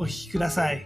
お聞きください。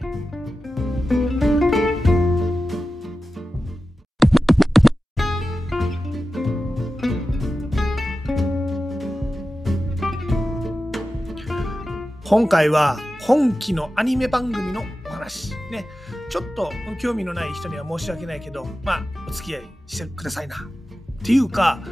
今回は本気のアニメ番組のお話。ね。ちょっと興味のない人には申し訳ないけどまあお付き合いしてくださいな。っていうか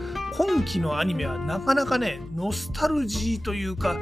今期のアニメはなかなかねノスタルジーというか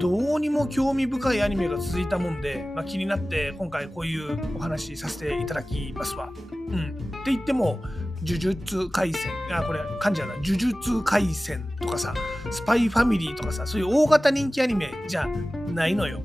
どうにも興味深いアニメが続いたもんで、まあ、気になって今回こういうお話させていただきますわ。うん、って言っても呪術廻戦あこれ漢字やな呪術廻戦とかさスパイファミリーとかさそういう大型人気アニメじゃないのよ。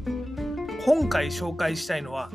今回紹介したいのは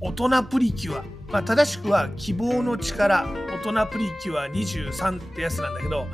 大人プリキュア、まあ、正しくは希望の力大人プリキュア23ってやつなんだけど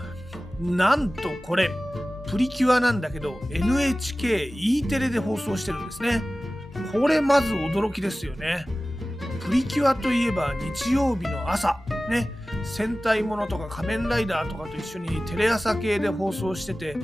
なんとこれプリキュアなんだけど NHKE テレで放送してるんですね。これまず驚きですよね。プリキュアといえば日曜日の朝。ね。戦隊ものとか仮面ライダーとかと一緒にテレ朝系で放送してて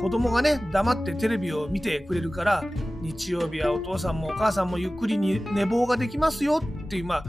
子供がね黙ってテレビを見てくれるから日曜日はお父さんもお母さんもゆっくりに寝坊ができますよっていうまあ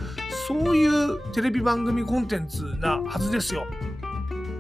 そういうテレビ番組コンテンツなはずですよ。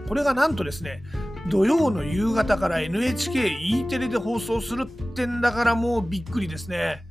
これがなんとですね土曜の夕方から NHKE テレで放送するってんだからもうびっくりですね。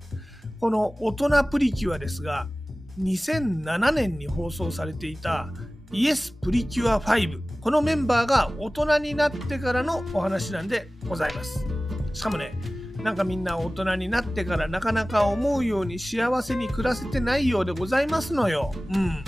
この大人プリキュアですが2007年に放送されていたイエスプリキュア5このメンバーが大人になってからのお話なんでございます。しかもねなんかみんな大人になってからなかなか思うように幸せに暮らせてないようでございますのよ。うん。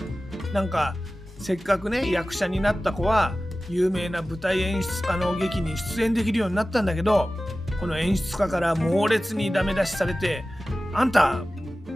なんかせっかくね役者になった子は有名な舞台演出家の劇に出演できるようになったんだけどこの演出家から猛烈にダメ出しされて「あんた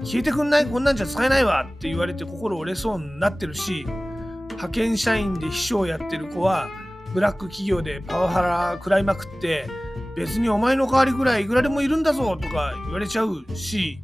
消えてくんないこんなんじゃ使えないわ」って言われて心折れそうになってるし派遣社員で秘書をやってる子はブラック企業でパワハラ食らいまくって別にお前の代わりぐらいいくらでもいるんだぞとか言われちゃうし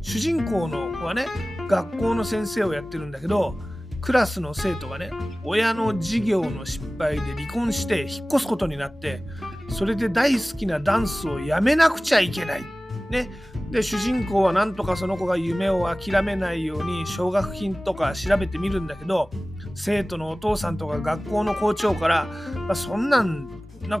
主人公の子はね学校の先生をやってるんだけどクラスの生徒がね親の事業の失敗で離婚して引っ越すことになってそれで大好きなダンスをやめなくちゃいけない。ね、で主人公はなんとかその子が夢を諦めないように奨学金とか調べてみるんだけど生徒のお父さんとか学校の校長から、まあ、そんなんなん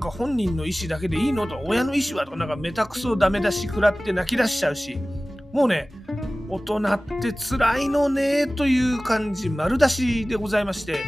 か本人の意思だけでいいのと親の意思はとかなんかめたくそダメ出し食らって泣き出しちゃうしもうね大人って辛いのねという感じ丸出しでございまして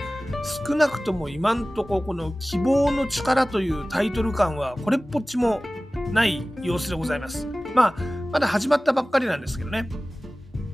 少なくとも今んとここの「希望の力」というタイトル感はこれっぽっちもない様子でございます。まあまだ始まったばっかりなんですけどね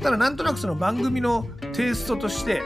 ただなんとなくその番組のテイストとして、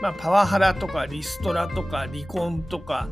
まあ、パワハラとかリストラとか離婚とか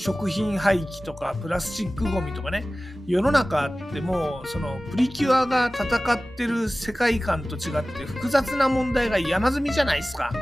食品廃棄とかプラスチックごみとかね世の中ってもうそのプリキュアが戦ってる世界観と違って複雑な問題が山積みじゃないですか。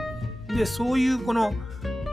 でそういうこの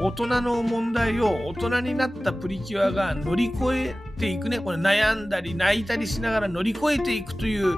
大人の問題を大人になったプリキュアが乗り越えていくねこれ悩んだり泣いたりしながら乗り越えていくという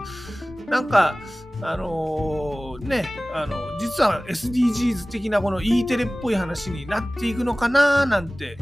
なんかあのー、ねあの実は SDGs 的なこの E テレっぽい話になっていくのかななんて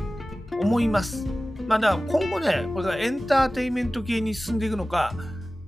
思います。まあだから今後ねこれがエンターテインメント系に進んでいくのか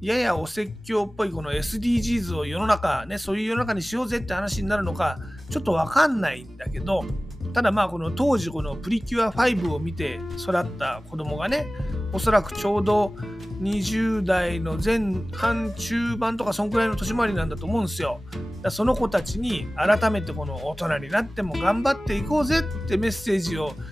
ややお説教っぽいこの SDGs を世の中ねそういう世の中にしようぜって話になるのかちょっとわかんないんだけどただまあこの当時このプリキュア5を見て育った子供がねおそらくちょうど20代の前半中盤とかそんくらいの年回りなんだと思うんですよ。だその子たちに改めてこの大人になっても頑張っていこうぜってメッセージを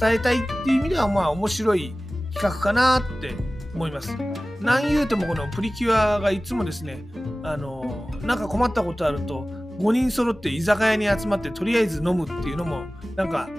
伝えたいっていう意味ではまあ面白い企画かなって思います。何言うてもこのプリキュアがいつもですねあのなんか困ったことあると5人揃って居酒屋に集まってとりあえず飲むっていうのもなんか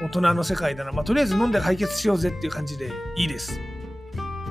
大人の世界だな、まあ、とりあえず飲んで解決しようぜっていう感じでいいです。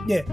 で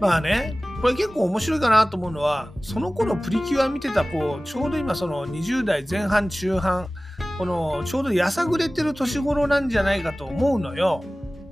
まあねこれ結構面白いかなと思うのはその頃プリキュア見てた子ちょうど今その20代前半中半このちょうどやさぐれてる年頃なんじゃないかと思うのよ。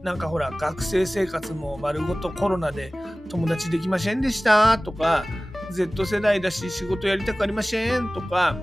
なんかほら学生生活も丸ごとコロナで友達できませんでしたとか Z 世代だし仕事やりたくありませんとか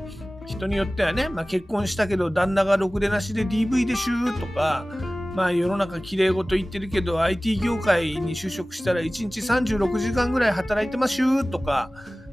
人によってはね、まあ、結婚したけど旦那がろくでなしで DV でしゅとかまあ世の中きれい事言ってるけど IT 業界に就職したら1日36時間ぐらい働いてましゅとか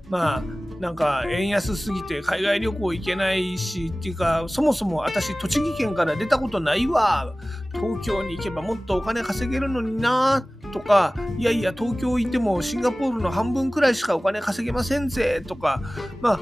まあなんか円安すぎて海外旅行行けないしっていうかそもそも私栃木県から出たことないわ東京に行けばもっとお金稼げるのになとかいやいや東京行ってもシンガポールの半分くらいしかお金稼げませんぜとかまあ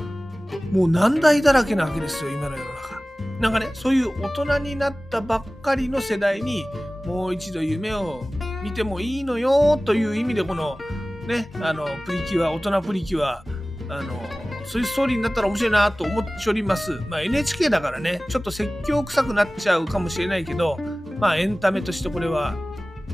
もう難題だらけなわけですよ今の世の中。なんかねそういう大人になったばっかりの世代にもう一度夢を見てもいいのよという意味でこのねあのプリキュア大人プリキュアあのそういうストーリーになったら面白いなと思っております。まあ、NHK だからねちょっと説教臭くなっちゃうかもしれないけどまあエンタメとしてこれは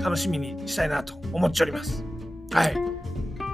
楽しみにしたいなと思っております。はい。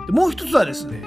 でもう一つはですね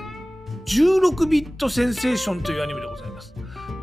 16ビットセンセーションというアニメでございます。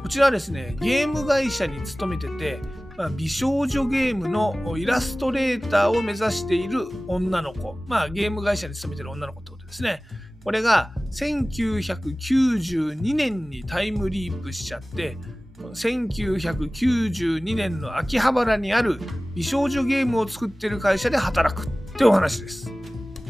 こちらはですねゲーム会社に勤めてて、まあ、美少女ゲームのイラストレーターを目指している女の子、まあ、ゲーム会社に勤めてる女の子ってことですねこれが1992年にタイムリープしちゃって1992年の秋葉原にある美少女ゲームを作ってる会社で働くってお話です。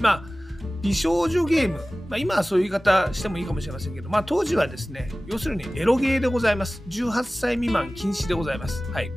まあ美少女ゲーム、まあ、今はそういう言い方してもいいかもしれませんけど、まあ、当時はですね、要するにエロゲーでございます。18歳未満禁止でございます。はい。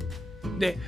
で、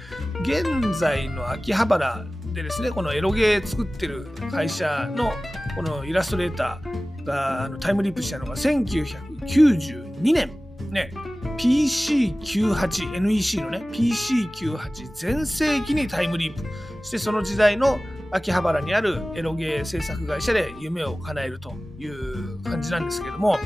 現在の秋葉原でですね、このエロゲー作ってる会社のこのイラストレーターがタイムリープしたのが1992年、ね、PC98、NEC のね、PC98 全盛期にタイムリープして、その時代の秋葉原にあるエロゲー制作会社で夢を叶えるという感じなんですけども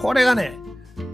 これがね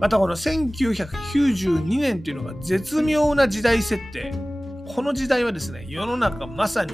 またこの1992年というのが絶妙な時代設定。この時代はですね世の中まさに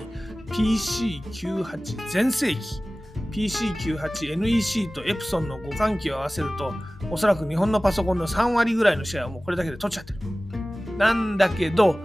PC98 全盛期。PC98NEC とエプソンの互換機を合わせるとおそらく日本のパソコンの3割ぐらいのシェアをもうこれだけで取っちゃってる。なんだけど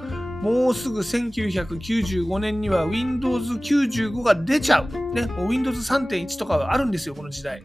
もうすぐ1995年には Windows95 が出ちゃう。ね、う Windows 3.1とかがあるんですよ、この時代。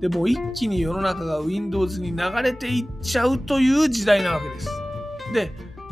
でも一気に世の中が Windows に流れていっちゃうという時代なわけです。で、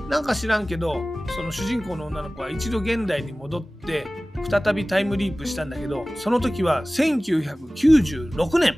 なんか知らんけど、その主人公の女の子は一度現代に戻って、再びタイムリープしたんだけど、その時は1996年。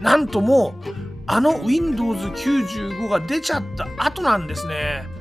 なんともう、あの Windows95 が出ちゃった後なんですね。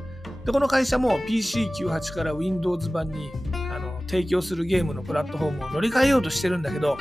でこの会社も PC98 から Windows 版にあの提供するゲームのプラットフォームを乗り換えようとしてるんだけど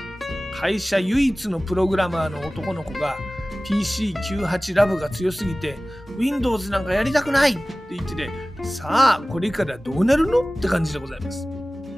会社唯一のプログラマーの男の子が PC98 ラブが強すぎて Windows なんかやりたくないって言っててさあこれからどうなるのって感じでございます。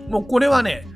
もうこれはね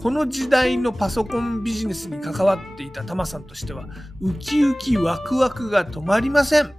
この時代のパソコンビジネスに関わっていたタマさんとしてはウキウキワクワクが止まりません。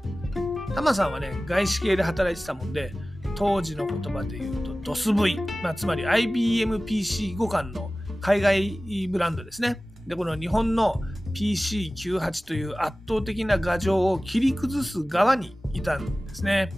タマさんはね外資系で働いてたもんで当時の言葉で言うと DOSV、まあ、つまり IBMPC 互換の海外ブランドですね。で、この日本の PC98 という圧倒的な牙城を切り崩す側にいたんですね。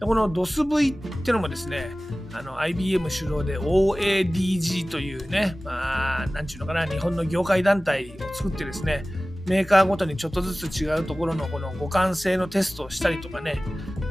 でこの DOSV ってのもですね、あの IBM 主導で OADG というね、まあ、なんちゅうのかな、日本の業界団体を作ってですね、メーカーごとにちょっとずつ違うところのこの互換性のテストをしたりとかね、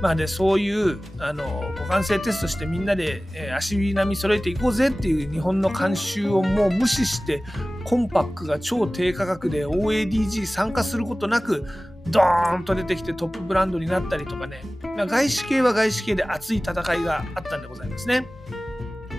まあ、でそういうあの互換性テストしてみんなで、え、足並み揃えていこうぜっていう日本の慣習をもう無視してコンパックが超低価格で OADG 参加することなくドーンと出てきてトップブランドになったりとかね外資系は外資系で熱い戦いがあったんでございますね。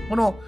この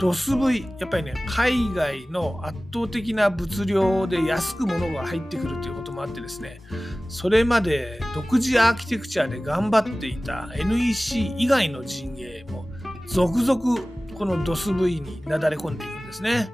ドス V やっぱりね海外の圧倒的な物量で安く物が入ってくるということもあってですねそれまで独自アーキテクチャで頑張っていた NEC 以外の陣営も続々このドス V になだれ込んでいくんですね。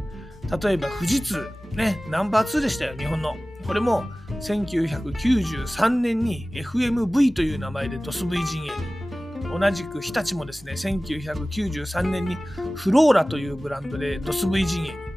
例えば富士通ねナンバー2でしたよ日本の。これも1993年に FMV という名前でドス V 陣営に同じく日立もですね1993年にフローラというブランドでドス V 陣営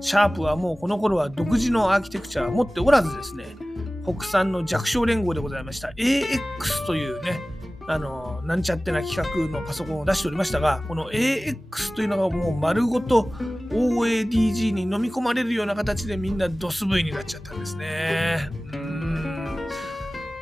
シャープはもうこの頃は独自のアーキテクチャは持っておらずですね、国産の弱小連合でございました AX というね、あの、なんちゃってな企画のパソコンを出しておりましたが、この AX というのがもう丸ごと OADG に飲み込まれるような形でみんな DOSV になっちゃったんですね。うん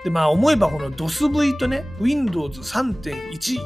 で、まあ思えばこの DOSV とね、Windows 3.1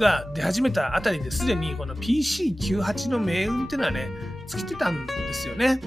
が出始めたあたりですでにこの PC98 の命運っていうのはね、尽きてたんですよね。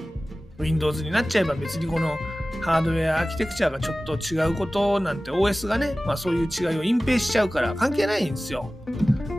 Windows になっちゃえば別にこのハードウェアアーキテクチャがちょっと違うことなんて OS がね、まあ、そういう違いを隠蔽しちゃうから関係ないんですよ。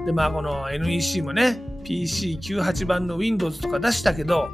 でまあこの NEC もね PC98 版の Windows とか出したけど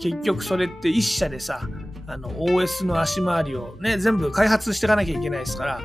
結局それって一社でさあの OS の足回りをね全部開発していかなきゃいけないですから、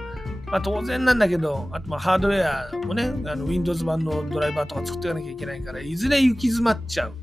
まあ、当然なんだけどあとまハードウェアもねあの Windows 版のドライバーとか作っていかなきゃいけないからいずれ行き詰まっちゃう。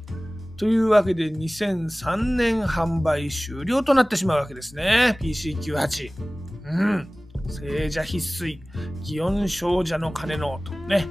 というわけで2003年販売終了となってしまうわけですね。PC98。うん。聖者必須、祇園少女の鐘のとね。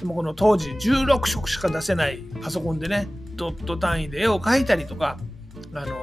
でもこの当時16色しか出せないパソコンでね、ドット単位で絵を描いたりとか、あの、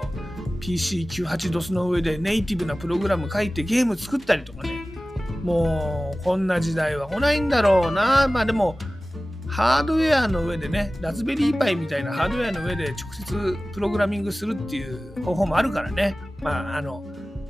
PC98DOS の上でネイティブなプログラム書いてゲーム作ったりとかね。もうこんな時代は来ないんだろうな。まあでも、ハードウェアの上でね、ラズベリーパイみたいなハードウェアの上で直接プログラミングするっていう方法もあるからね、まあ、あの、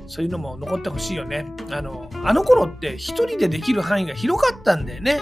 そういうのも残ってほしいよね。あの、あの頃って一人でできる範囲が広かったんだよね。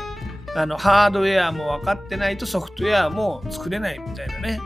あの、ハードウェアも分かってないとソフトウェアも作れないみたいなね。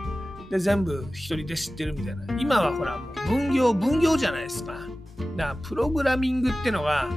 で、全部一人で知ってるみたいな。今はほら、もう分業、分業じゃないですか。だからプログラミングってのは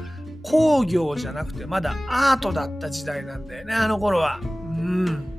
工業じゃなくてまだアートだった時代なんだよね、あの頃は。うん。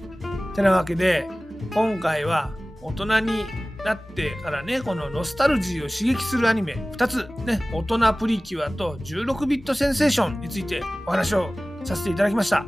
てなわけで今回は大人になってからねこのノスタルジーを刺激するアニメ2つね大人プリキュアと16ビットセンセーションについてお話をさせていただきました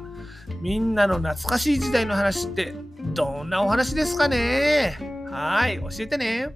みんなの懐かしい時代の話ってどんなお話ですかね？はい教えてね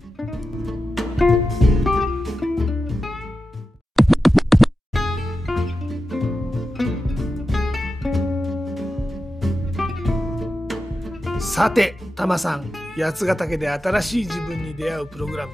さて、タマさん、八ヶ岳で新しい自分に出会うプログラム、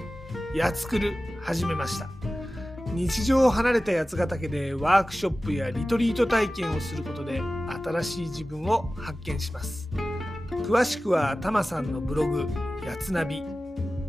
やつくる始めました。日常を離れた八ヶ岳でワークショップやリトリート体験をすることで新しい自分を発見します。詳しくはタマさんのブログ、やつナビ、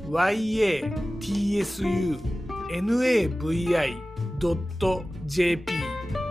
yatsunavi.jp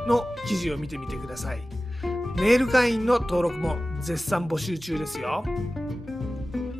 の記事を見てみてください。メール会員の登録も絶賛募集中ですよ。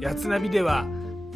やつナビでは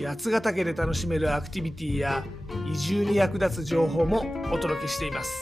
八ヶ岳で楽しめるアクティビティや移住に役立つ情報もお届けしています。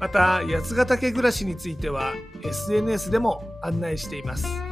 また八ヶ岳暮らしについては SNS でも案内しています。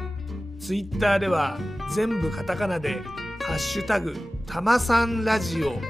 Twitter では全部カタカナで「ハッシュタグたまさんラジオ」を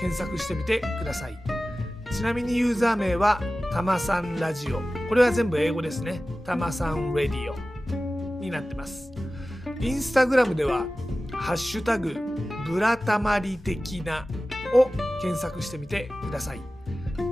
検索してみてください。ちなみにユーザー名はたまさんラジオ。これは全部英語ですね。たまさんレディオになってます。インスタグラムでは、ハッシュタグ、ブラタマリ的なを検索してみてください。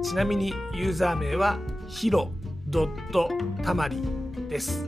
ちなみにユーザー名は、ヒロドットたまりです。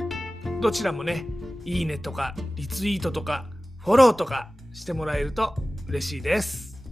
どちらもね、いいねとか、リツイートとか、フォローとかしてもらえると嬉しいです。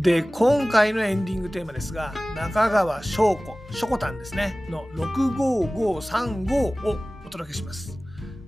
で今回のエンディングテーマですが中川翔子しょこたんですねの65535をお届けします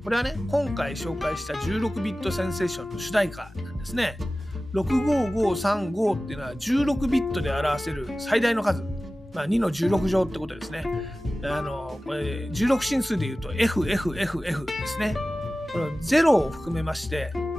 これはね今回紹介した16ビットセンセーションの主題歌なんですね。65535っていうのは16ビットで表せる最大の数、まあ、2の16乗ってことですね。あのこれ16進数でいうと FFFF ですね。この0を含めましてあの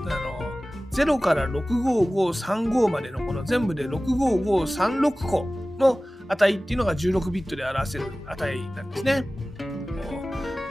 0から65535までのこの全部で65536個の値っていうのが16ビットで表せる値なんですね。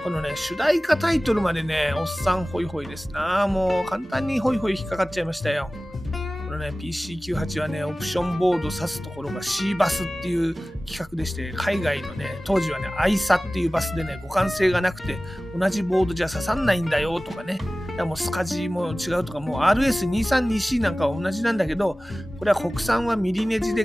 このね、主題歌タイトルまでね、おっさんホイホイですな。もう簡単にホイホイ引っかかっちゃいましたよ。このね PC98 はねオプションボード刺すところが C バスっていう企画でして海外のね当時はね ISA っていうバスでね互換性がなくて同じボードじゃ刺さんないんだよとかねもうスカジーも違うとかもう RS232C なんかは同じなんだけどこれは国産はミリネジで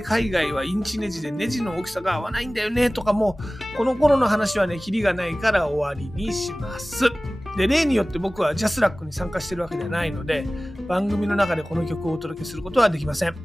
海外はインチネジでネジの大きさが合わないんだよねとかもうこの頃の話はねキリがないから終わりにします。で例によって僕はジャスラックに参加してるわけではないので番組の中でこの曲をお届けすることはできません。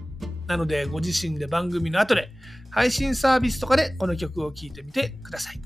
なのでご自身で番組の後で配信サービスとかでこの曲を聴いてみてください。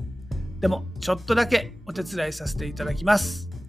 でもちょっとだけお手伝いさせていただきます。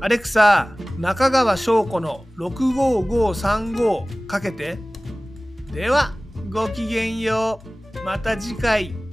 アレクサ中川翔子の65535かけて。ではごきげんよう。また次回。